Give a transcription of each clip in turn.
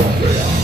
Well,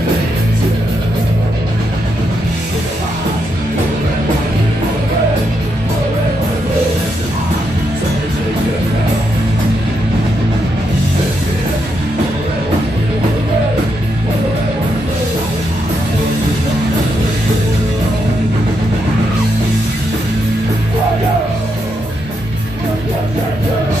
Yes, yes, yes.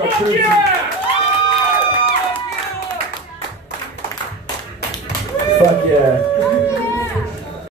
Fuck yeah.